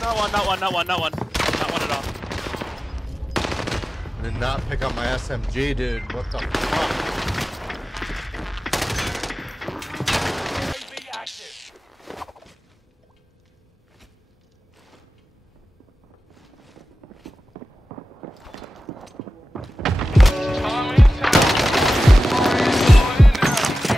Not one, not one, not one, not one. Not one at all. I did not pick up my SMG, dude. What the fuck?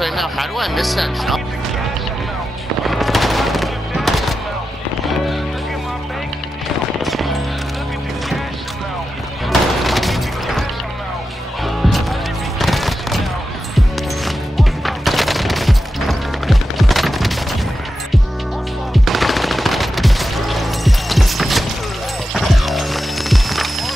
Right now? How do I miss that jump?